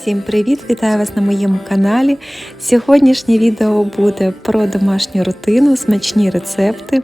Всім привіт! Вітаю вас на моєму каналі. Сьогоднішнє відео буде про домашню рутину, смачні рецепти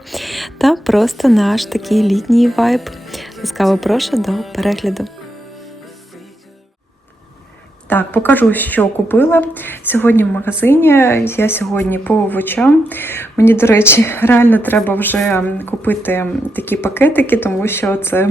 та просто наш такий літній вайб. Ласкаво прошу до перегляду. Так, покажу, що купила сьогодні в магазині. Я сьогодні по овочам. Мені, до речі, реально треба вже купити такі пакетики, тому що це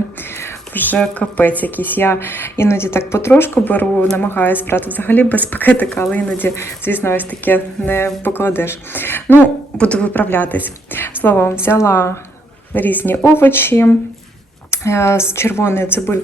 вже капець якийсь. Я іноді так потрошку беру, намагаюся брати взагалі без пакетика, але іноді, звісно, ось таке не покладеш. Ну, буду виправлятись. Словом, взяла різні овочі е, з червоною цибуль.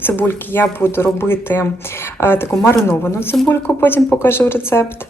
Цибульки я буду робити е, таку мариновану цибульку, потім покажу рецепт.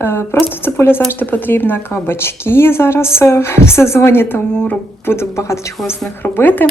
Е, Просто цибуля завжди потрібна, кабачки зараз е, в сезоні, тому буду багато чого з них робити.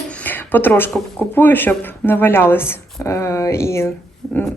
Потрошку купую, щоб не валялось е, і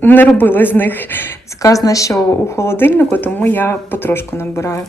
не робили з них сказано, що у холодильнику, тому я потрошку набираю.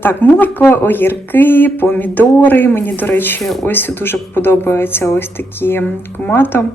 Так, морква, огірки, помідори. Мені, до речі, ось дуже подобаються ось такі комато.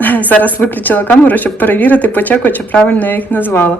Зараз виключила камеру, щоб перевірити, почеку, чи правильно я їх назвала.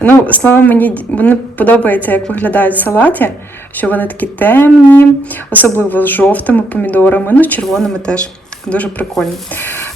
Ну, словом, мені вони подобається, як виглядають в салаті, що вони такі темні, особливо з жовтими помідорами, ну, з червоними теж. Дуже прикольно.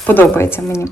Подобається мені.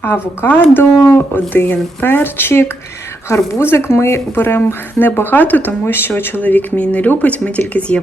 Авокадо, один перчик. Гарбузик ми беремо небагато, тому що чоловік мій не любить, ми тільки з.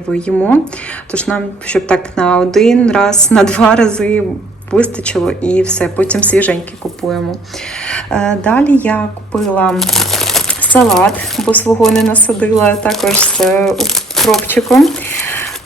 Тож нам, щоб так на один раз, на два рази вистачило і все. Потім свіженькі купуємо. Е, Далі я купила салат, бо свого не насадила, також з е, укропчиком,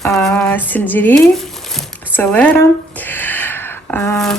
е, сельдерей, селера,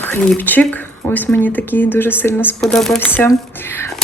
хлібчик. Ось мені такий дуже сильно сподобався.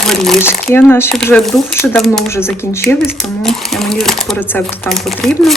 Горішки наші вже дуже давно вже закінчились, тому мені по рецепту там потрібно.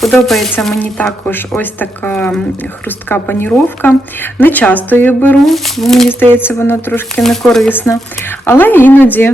Подобається мені також ось така хрустка паніровка. Не часто її беру, бо мені здається, вона трошки не корисна. Але іноді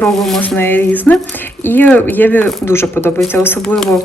робимо з неї різне. І Єві дуже подобається, особливо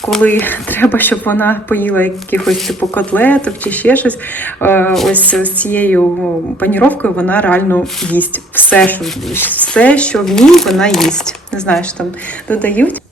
коли треба, щоб вона поїла якихось типу котлеток чи ще щось. Е, ось з цією паніровкою вона реально їсть все, що, все, що в ній вона їсть. Не знаю, що там додають.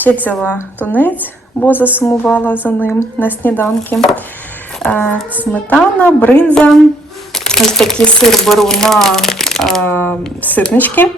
Ще взяла тунець, бо засумувала за ним на сніданки. Е, Сметана, бринза. Ось такий сир беру на е, ситнички.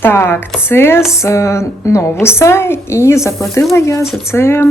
Так, це з е, новуса, і заплатила я за це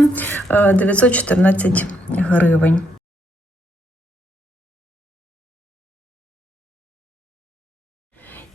е, 914 гривень.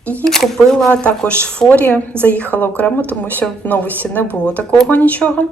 І купила також форі, заїхала окремо, тому що в новусі не було такого нічого.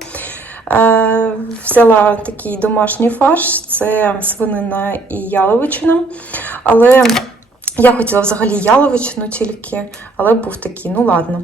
Е, взяла такий домашній фарш, це свинина і яловичина. Але я хотіла взагалі яловичину тільки, але був такий, ну ладно.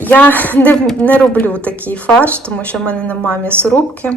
Я не, не роблю такий фарш, тому що в мене немає м'ясорубки.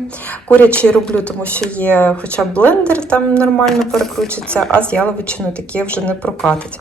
Курячий роблю, тому що є хоча б блендер, там нормально перекручується, а з яловичиною таке вже не прокатить.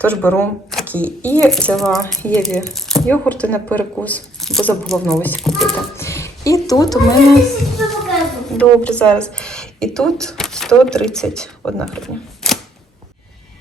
Тож беру такий. І взяла Єві йогурти на перекус, бо забула в новості купити. І тут у мене добре зараз. І тут 131 гривня.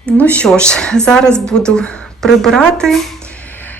Ну що ж, зараз буду прибирати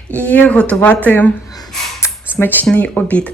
і готувати смачний обід.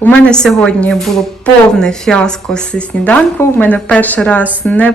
У мене сьогодні було повне фіаско з сніданку. У мене перший раз не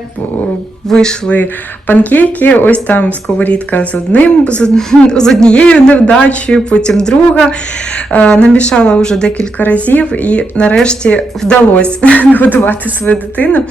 вийшли панкейки, ось там сковорідка з одним, з однією невдачею, потім друга. Е, Намішала вже декілька разів і нарешті вдалося годувати свою дитину.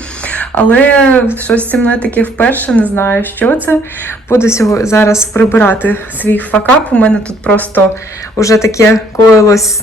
Але щось зі мною таке вперше, не знаю, що це. Буду сього- зараз прибирати свій факап. У мене тут просто вже таке коїлось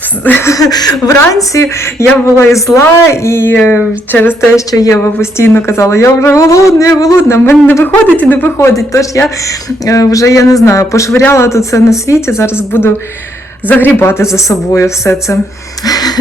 вранці. Я була і зла, і е, через те, що Єва постійно казала, я вже голодна, я голодна, в мене не виходить і не виходить. Тож я е, вже я не знаю, пошвиряла тут все на світі. Зараз буду загрібати за собою все це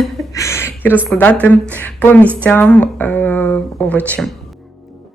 і розкладати по місцям е, овочі.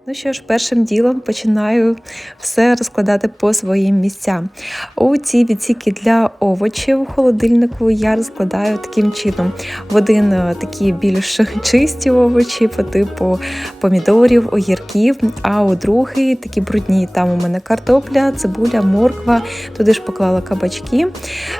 Ну що ж, першим ділом починаю все розкладати по своїм місцям. У ці відсіки для овочів у холодильнику я розкладаю таким чином. В один е, такі більш чисті овочі по типу помідорів, огірків, а у другий такі брудні. Там у мене картопля, цибуля, морква, туди ж поклала кабачки.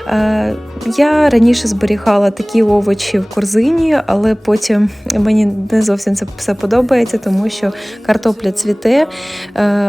Е, Я раніше зберігала такі овочі в корзині, але потім мені не зовсім це все подобається, тому що картопля цвіте, е,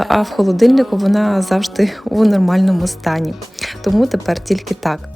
а в холодильнику вона завжди у нормальному стані. Тому тепер тільки так.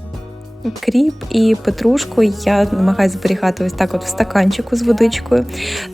Кріп і петрушку я намагаюся зберігати ось так от в стаканчику з водичкою.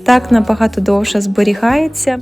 Так набагато довше зберігається.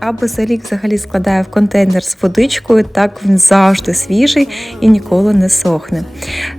А базилік взагалі складає в контейнер з водичкою, так він завжди свіжий і ніколи не сохне.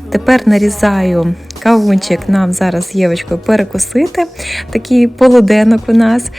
Тепер нарізаю кавунчик нам зараз з Євочкою перекусити. Такий полуденок у нас.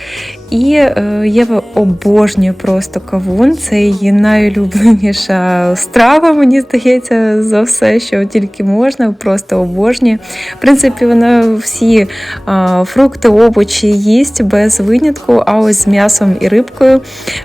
І е, Єва обожнює просто кавун. Це її найулюбленіша страва, мені здається, за все, що тільки можна, просто обожнює. В принципі, вона всі а, фрукти, овочі їсть без винятку, а ось з м'ясом і рибкою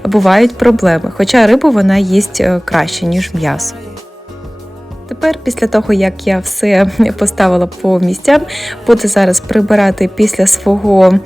бувають проблеми. Хоча рибу вона їсть е, краще, ніж м'ясо. Тепер, після того, як я все поставила по місцям, буду зараз прибирати після свого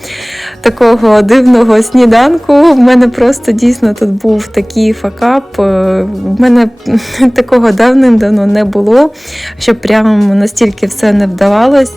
такого дивного сніданку. В мене просто дійсно тут був такий факап. Е, В мене такого давним-давно не було, що прямо настільки все не вдавалось.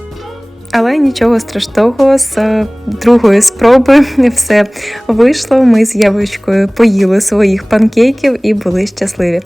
Але нічого страшного, з е, другої спроби все вийшло. Ми з Євочкою поїли своїх панкейків і були щасливі.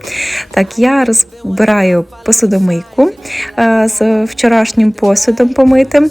Так, я розбираю посудомийку е, з вчорашнім посудом помитим.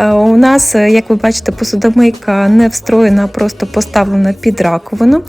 Е, У нас, як ви бачите, посудомийка не встроєна, а просто поставлена під раковину.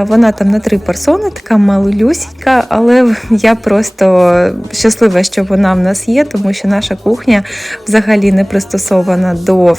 Вона там на три персони, така малюсінька, але я просто щаслива, що вона в нас є, тому що наша кухня взагалі не пристосована до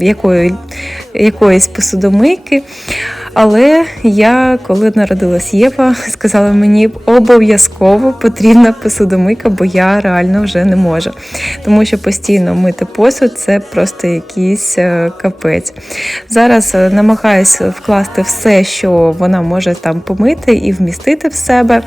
якої, якоїсь посудомийки. Але я, коли народилась Єва, сказала мені обов'язково потрібна посудомийка, бо я реально вже не можу. Тому що постійно мити посуд це просто якийсь е, капець. Зараз е, намагаюся вкласти все, що вона може там помити і вмістити в себе,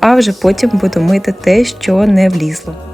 а вже потім буду мити те, що не влізло.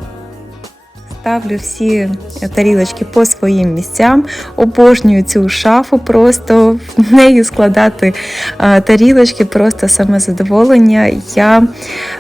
Ставлю всі тарілочки по своїм місцям, обожнюю цю шафу, просто в неї складати е, тарілочки, просто саме задоволення. Я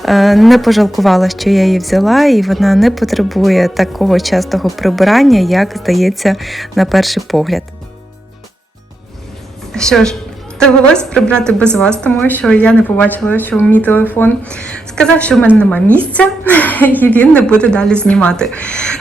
е, не пожалкувала, що я її взяла, і вона не потребує такого частого прибирання, як здається на перший погляд. Що ж, довелось прибрати без вас, тому що я не побачила, що мій телефон сказав, що в мене нема місця, і він не буде далі знімати.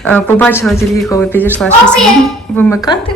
Е, Побачила тільки, коли підійшла щось вим- вимикати,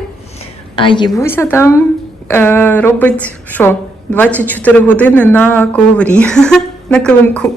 а Євуся там е, робить що? 24 години на коврі, на килимку.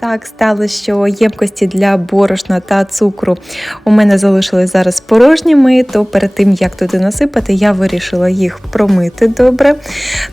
Так сталося, що ємкості для борошна та цукру у мене залишились зараз порожніми, то перед тим як туди насипати, я вирішила їх промити добре,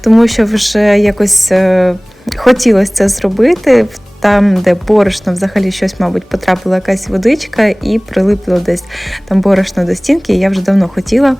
тому що вже якось е, хотілося це зробити. Там, де борошно взагалі щось, мабуть, потрапила якась водичка і прилипло десь там борошно до стінки. Я вже давно хотіла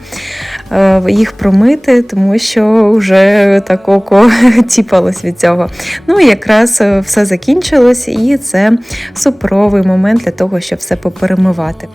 е, їх промити, тому що вже так око тіпалось від цього. Ну і якраз е, все закінчилось, і це супровий момент для того, щоб все поперемивати.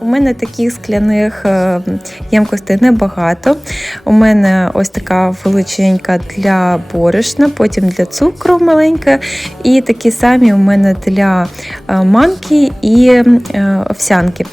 У мене таких скляних е, ємкостей небагато. У мене ось така величенька для борошна, потім для цукру маленька, і такі самі у мене для е, манки і е, овсянки.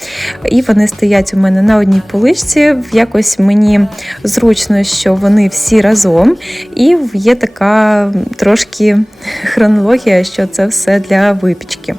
І вони стоять у мене на одній поличці. Якось мені зручно, що вони всі разом. І є така трошки хронологія, що це все для випічки.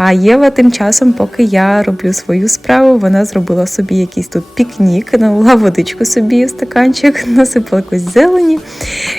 А Єва тим часом, поки я роблю свою справу, вона зробила собі якийсь тут пікнік, налила водичку собі в стаканчик, насипала якусь зелені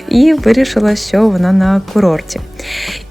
і вирішила, що вона на курорті.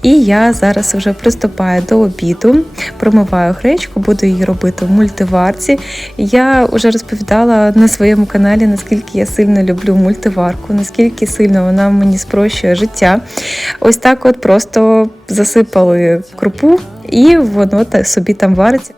І я зараз вже приступаю до обіду, промиваю гречку, буду її робити в мультиварці. Я вже розповідала на своєму каналі, наскільки я сильно люблю мультиварку, наскільки сильно вона мені спрощує життя. Ось так от просто засипали крупу і воно собі там вариться.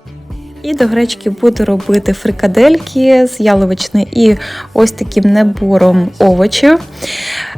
І до гречки буду робити фрикадельки з яловичини і ось таким набором овочів.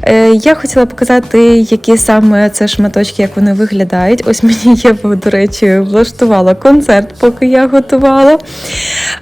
Е, Я хотіла показати, які саме це шматочки, як вони виглядають. Ось мені Єва, до речі, влаштувала концерт, поки я готувала.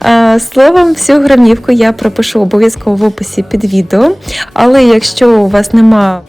Е, Словом, всю грамівку я пропишу обов'язково в описі під відео. Але якщо у вас нема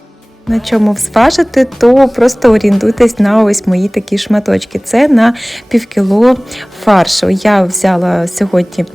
на чому зважити, то просто орієнтуйтесь на ось мої такі шматочки. Це на півкіло фаршу. Я взяла сьогодні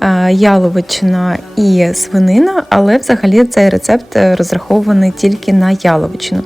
е, яловичина і свинина, але взагалі цей рецепт е, розрахований тільки на яловичину.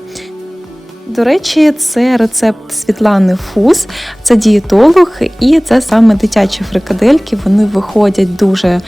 До речі, це рецепт Світлани Фус, це дієтолог, і це саме дитячі фрикадельки. Вони виходять дуже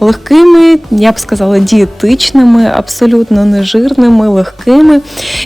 легкими, я б сказала, дієтичними, абсолютно нежирними, легкими.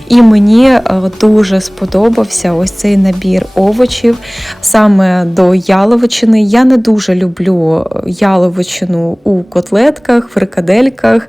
І мені е, дуже сподобався ось цей набір овочів саме до яловичини. Я не дуже люблю яловичину у котлетках, фрикадельках.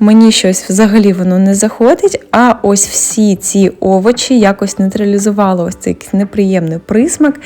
Мені щось взагалі воно не заходить. А ось всі ці овочі якось нейтралізувало ось цей неприємний присмак.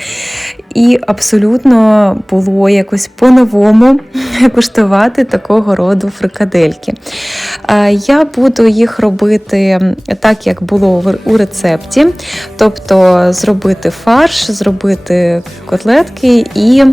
І абсолютно було якось по-новому куштувати такого роду фрикадельки. Е, Я буду їх робити так, як було у рецепті, тобто зробити фарш, зробити котлетки і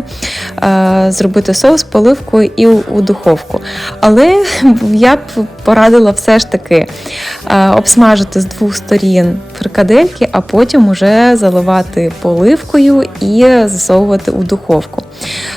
е, зробити соус, поливку і у, духовку. Але я б порадила все ж таки е, обсмажити з двох сторін фрикадельки, а потім уже заливати поливкою і засовувати у духовку.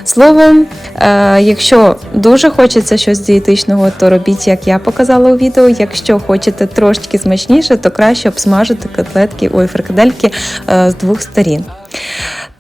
Словом, е, якщо дуже хочеться щось дієтичного, то робіть, як я показала у відео. Якщо хочете трошки смачніше, то краще обсмажити котлетки, ой, фрикадельки е, з двох сторін.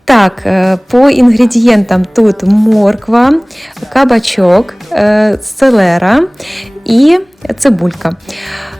Так, е, по інгредієнтам тут морква, кабачок, селера і цибулька.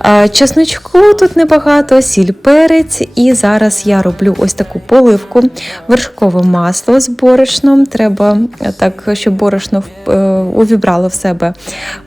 Е, Чесночку тут небагато, сіль перець, і зараз я роблю ось таку поливку, вершкове масло з борошном. Треба е, так, щоб борошно е, увібрало в себе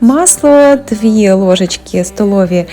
масло, дві ложечки столові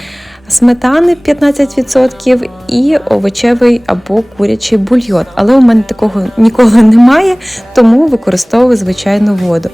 сметани 15% і овочевий або курячий бульйон. Але у мене такого ніколи немає, тому використовую звичайну воду.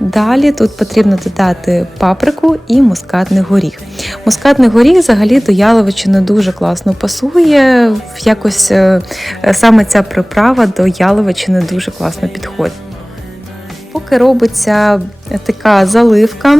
Далі тут потрібно додати паприку і мускатний горіх. Мускатний горіх взагалі до яловичини дуже класно пасує. Якось е, саме ця приправа до яловичини дуже класно підходить. Поки робиться така заливка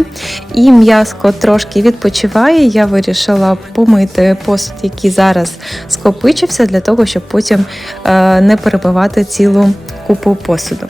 і м'яско трошки відпочиває, я вирішила помити посуд, який зараз скопичився, для того, щоб потім е, не перебивати цілу купу посуду.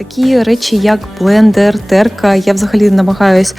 Такі речі, як блендер, терка, я взагалі намагаюсь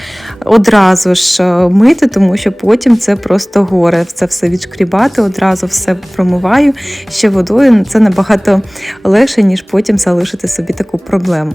одразу ж е, мити, тому що потім це просто горе. Це все відшкрібати, одразу все промиваю ще водою. Це набагато легше, ніж потім залишити собі таку проблему.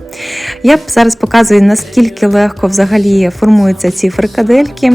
Я зараз показую, наскільки легко взагалі формуються ці фрикадельки.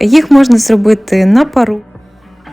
Їх можна зробити на пару.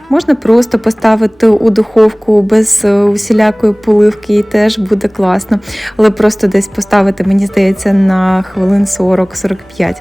Можна просто поставити у духовку без е, усілякої поливки і теж буде класно. Але просто десь поставити, мені здається, на хвилин 40-45.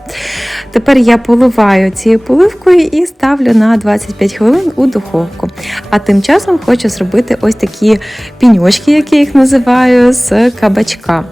Тепер я поливаю цією поливкою і ставлю на 25 хвилин у духовку. А тим часом хочу зробити ось такі піньочки, як я їх називаю, з кабачка.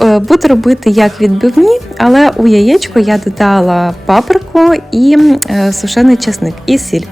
Е, Буду робити як відбивні, але у яєчко я додала паприку і е, сушений часник і сіль.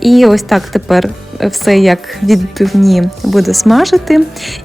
І ось так тепер все як відбивні буду смажити.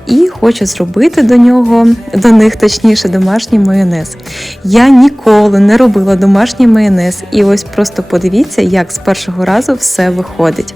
І хочу зробити до нього, до них точніше, домашній майонез. Я ніколи не робила домашній майонез, і ось просто подивіться, як з першого разу все виходить.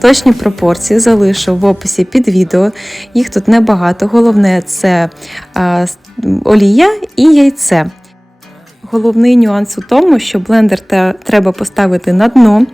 Точні пропорції залишу в описі під відео. Їх тут небагато. Головне це а, олія і яйце. Головний нюанс у тому, що блендер треба поставити на дно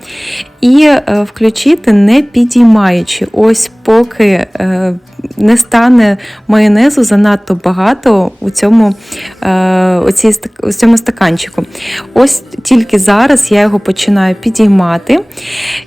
і е, включити не підіймаючи. Ось поки е, не стане майонезу занадто багато у цьому, е, у, цій, у цьому стаканчику. Ось тільки зараз я його починаю підіймати,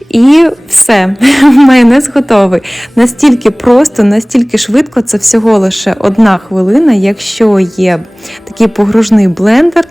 і все, майонез готовий. Настільки просто, настільки швидко, це всього лише одна хвилина. Якщо є такий погружний блендер,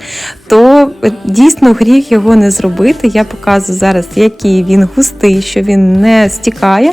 то дійсно гріх його не зробити. Я показую зараз, який він густий, що він не стікає,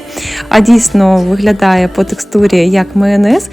а дійсно виглядає по текстурі як майонез.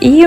І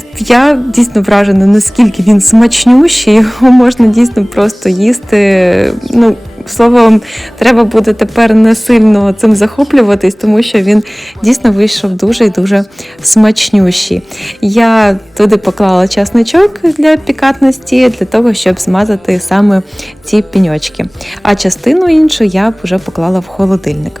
я дійсно вражена, наскільки він смачнющий, його можна дійсно просто їсти. Ну, Словом, треба буде тепер не сильно цим захоплюватись, тому що він дійсно вийшов дуже і дуже смачнющий. Я туди поклала часничок для пікатності, для того, щоб змазати саме ці піньочки. А частину іншу я вже поклала в холодильник.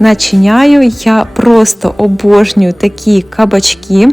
Начиняю я просто обожнюю такі кабачки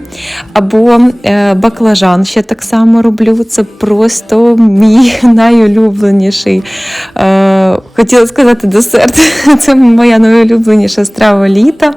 або е, баклажан ще так само роблю. Це просто мій найулюбленіший. Е, хотіла сказати десерт. Це моя найулюбленіша страва літа.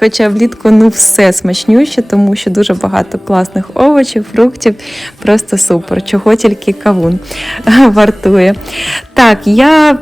Хоча влітку ну все смачнюще, тому що дуже багато класних овочів, фруктів, просто супер. Чого тільки кавун вартує. Так, я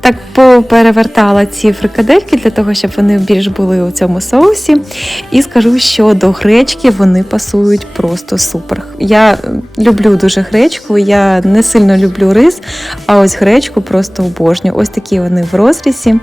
так поперевертала ці фрикадельки для того, щоб вони більш були у цьому соусі. І скажу, що до гречки вони пасують просто супер. Я люблю дуже гречку, я не сильно люблю рис, а ось гречку просто обожнюю. Ось такі вони в розрізі.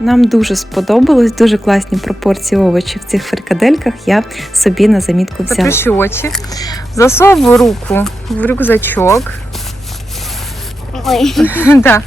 Нам дуже сподобалось, дуже класні пропорції овочів в цих фрикадельках. Я собі на замітку взяла. Заплющу очі, засовую руку в рюкзачок. Ой. да.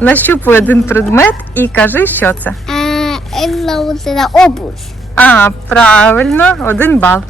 Нащупую один предмет і кажи, що це. А, это вот это обувь. А, правильно, один бал.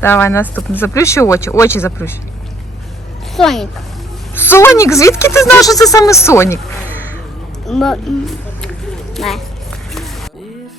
Давай наступне. Заплющу очі. Очі заплющу. Соник. Сонік, звідки ти знаєш, що це саме Сонік?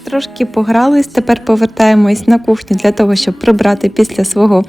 Трошки погрались, тепер повертаємось на кухню для того, щоб прибрати після свого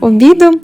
обіду.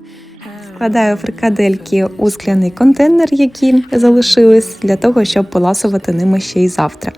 Складаю фрикадельки у скляний контейнер, які залишились, для того, щоб поласувати ними ще й завтра.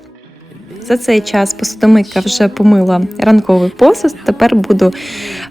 За цей час посудомийка вже помила ранковий посуд. Тепер буду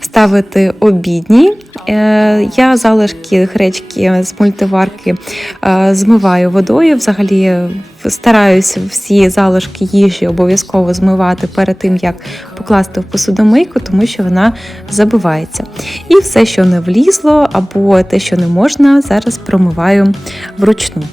ставити обідні. Е, Я залишки гречки з мультиварки е, змиваю водою. Взагалі стараюся всі залишки їжі обов'язково змивати перед тим, як покласти в посудомийку, тому що вона забивається. І все, що не влізло, або те, що не можна, зараз промиваю вручну.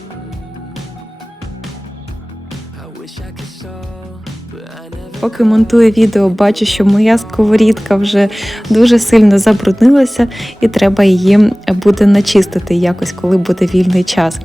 Поки монтую відео, бачу, що моя сковорідка вже дуже сильно забруднилася, і треба її буде начистити якось, коли буде вільний час.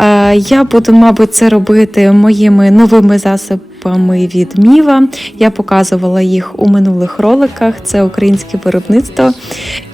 Е, Я буду, мабуть, це робити моїми новими засобами. Від Міва я показувала їх у минулих роликах. Це українське виробництво,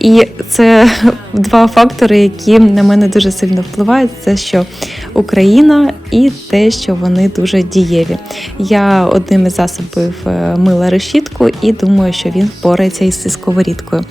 і це два фактори, які на мене дуже сильно впливають. Це що Україна і те, що вони дуже дієві. Я одним із засобів е, мила решітку і думаю, що він впорається із сковорідкою.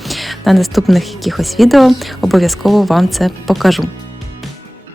На наступних якихось відео обов'язково вам це покажу.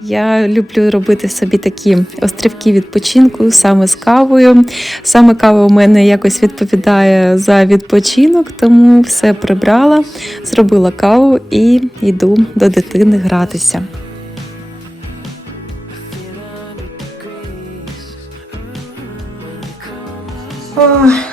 Я люблю робити собі такі острівки відпочинку саме з кавою. Саме кава у мене якось відповідає за відпочинок, тому все прибрала, зробила каву і йду до дитини гратися.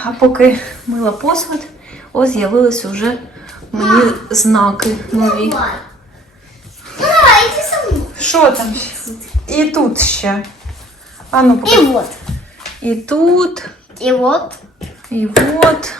А поки мила посуд, ось з'явилися вже мої знаки нові. Що там? ще? І тут ще. А ну И покажи. вот. І тут, И вот. і от.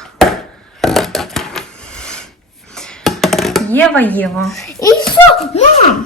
Єва, Єва. И все. Мам,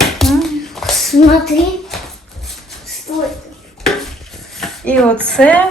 смотри. Стой. І оце.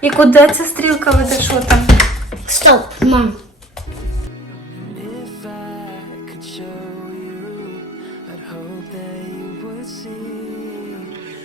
І куди ця стрілка веде, що там? Стоп, мам.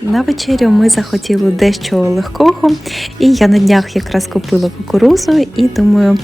На вечерю ми захотіли дещо легкого, і я на днях якраз купила кукурузу і думаю,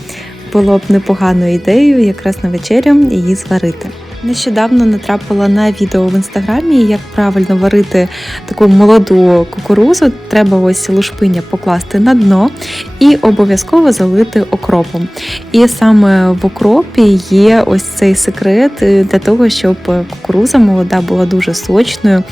було б непоганою ідеєю якраз на вечерю її зварити. Нещодавно натрапила на відео в інстаграмі, як правильно варити таку молоду кукурузу. Треба ось лушпиня покласти на дно і обов'язково залити окропом. І саме в окропі є ось цей секрет е, для того, щоб кукуруза молода була дуже сочною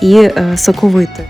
і е, соковитою.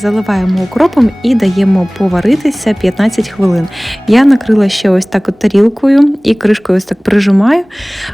Заливаємо укропом і даємо поваритися 15 хвилин. Я накрила ще ось так от тарілкою і кришкою ось так прижимаю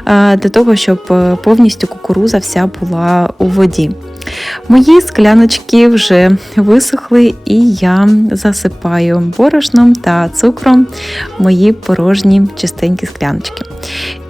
е, для того, щоб е, повністю кукуруза вся була у воді. Мої скляночки вже висохли, і я засипаю борошном та цукром мої порожні чистенькі скляночки.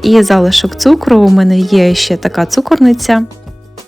І залишок цукру у мене є ще така цукорниця.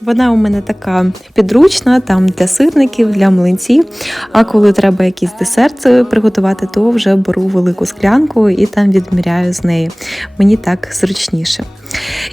Вона у мене така підручна, там для сирників, для млинців. А коли треба якийсь десерт е, приготувати, то вже беру велику склянку і там відміряю з неї. Мені так зручніше.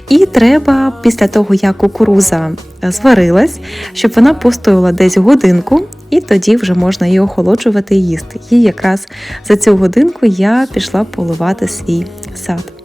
І треба після того, як кукуруза е, зварилась, щоб вона постояла десь годинку, і тоді вже можна її охолоджувати і їсти. І якраз за цю годинку я пішла поливати свій сад.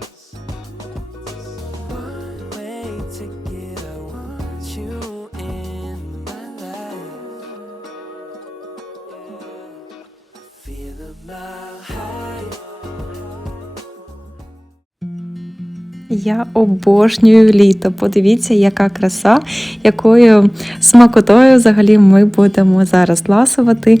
Я обожнюю літо. Подивіться, яка краса, якою смакотою взагалі ми будемо зараз ласувати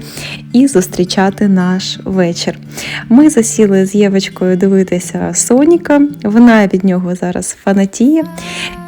і зустрічати наш вечір. Ми засіли з Євочкою дивитися Соніка. Вона від нього зараз фанатіє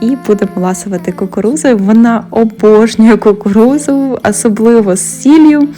і будемо ласувати кукурузою. Вона обожнює кукурузу, особливо з сіллю.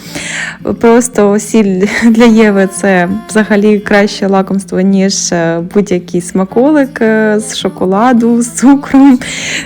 Просто сіль для Єви це взагалі краще лакомство, ніж е, будь-який смаколик е, з шоколаду, з цукром.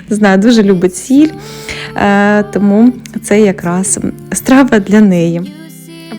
Не знаю, дуже любить сіль, е, тому це якраз страва для неї.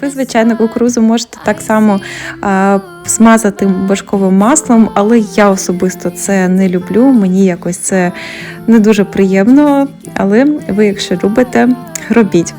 Ви, звичайно, кукурузу можете так само е, смазати вершковим маслом, але я особисто це не люблю. Мені якось це не дуже приємно, але ви, якщо любите, робіть.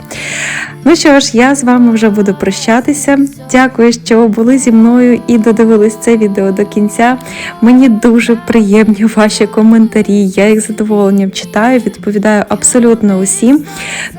Ну що ж, я з вами вже буду прощатися. Дякую, що були зі мною і додивились це відео до кінця. Мені дуже приємні ваші коментарі. Я їх з задоволенням читаю, відповідаю абсолютно усім.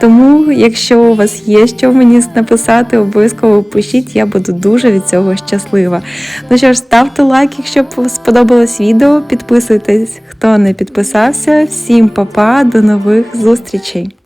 Тому, якщо у вас є що мені написати, обов'язково пишіть, я буду дуже від цього щаслива. Ну що ж, ставте лайк, якщо сподобалось відео, підписуйтесь, хто не підписався. Всім па-па, до нових зустрічей!